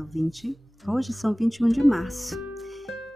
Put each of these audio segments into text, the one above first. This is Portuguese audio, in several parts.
ouvinte. Hoje são 21 de março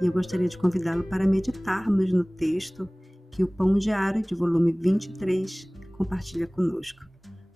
e eu gostaria de convidá-lo para meditarmos no texto que o Pão Diário, de volume 23, compartilha conosco.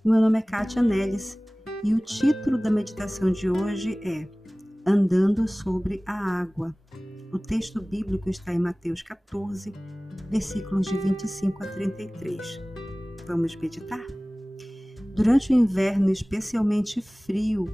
Meu nome é Kátia Neles e o título da meditação de hoje é Andando sobre a Água. O texto bíblico está em Mateus 14, versículos de 25 a 33. Vamos meditar? Durante o inverno especialmente frio,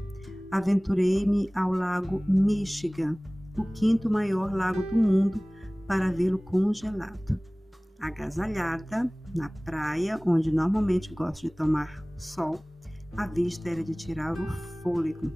aventurei-me ao lago Michigan, o quinto maior lago do mundo, para vê-lo congelado. Agasalhada na praia, onde normalmente gosto de tomar sol, a vista era de tirar o fôlego.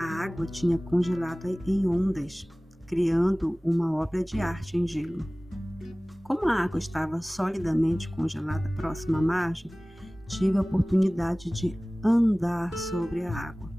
A água tinha congelado em ondas, criando uma obra de arte em gelo. Como a água estava solidamente congelada próxima à margem, tive a oportunidade de andar sobre a água.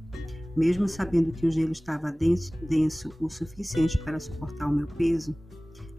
Mesmo sabendo que o gelo estava denso, denso o suficiente para suportar o meu peso,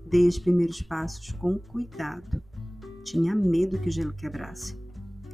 dei os primeiros passos com cuidado. Tinha medo que o gelo quebrasse.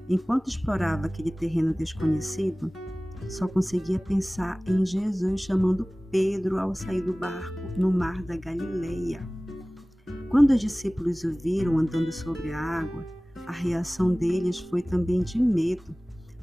Enquanto explorava aquele terreno desconhecido, só conseguia pensar em Jesus chamando Pedro ao sair do barco no mar da Galileia. Quando os discípulos o viram andando sobre a água, a reação deles foi também de medo.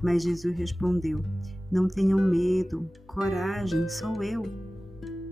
Mas Jesus respondeu: Não tenham medo, coragem, sou eu.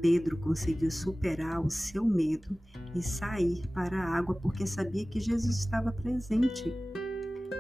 Pedro conseguiu superar o seu medo e sair para a água porque sabia que Jesus estava presente.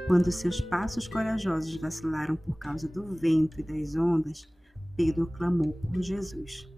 Quando seus passos corajosos vacilaram por causa do vento e das ondas, Pedro clamou por Jesus.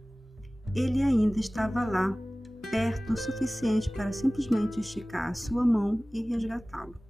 Ele ainda estava lá, perto o suficiente para simplesmente esticar a sua mão e resgatá-lo.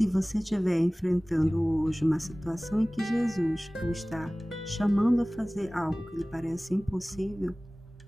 Se você estiver enfrentando hoje uma situação em que Jesus o está chamando a fazer algo que lhe parece impossível,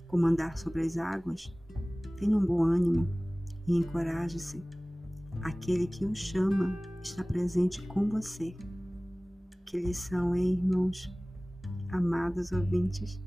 como andar sobre as águas, tenha um bom ânimo e encoraje-se. Aquele que o chama está presente com você. Que lição, hein, irmãos? Amados ouvintes,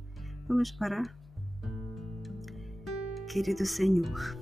vamos parar? Querido Senhor,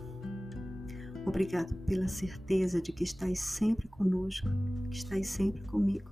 Obrigado pela certeza de que estás sempre conosco, que estás sempre comigo.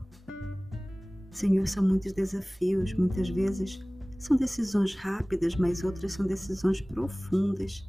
Senhor, são muitos desafios, muitas vezes são decisões rápidas, mas outras são decisões profundas.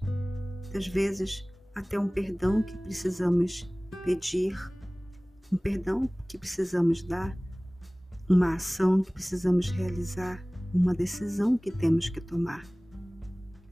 Muitas vezes até um perdão que precisamos pedir, um perdão que precisamos dar, uma ação que precisamos realizar, uma decisão que temos que tomar.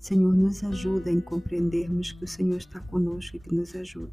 Senhor, nos ajuda em compreendermos que o Senhor está conosco e que nos ajuda.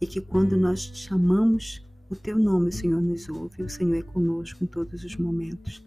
E que quando nós chamamos o Teu nome, o Senhor nos ouve, o Senhor é conosco em todos os momentos.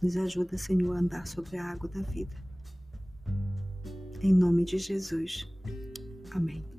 Nos ajuda, Senhor, a andar sobre a água da vida. Em nome de Jesus. Amém.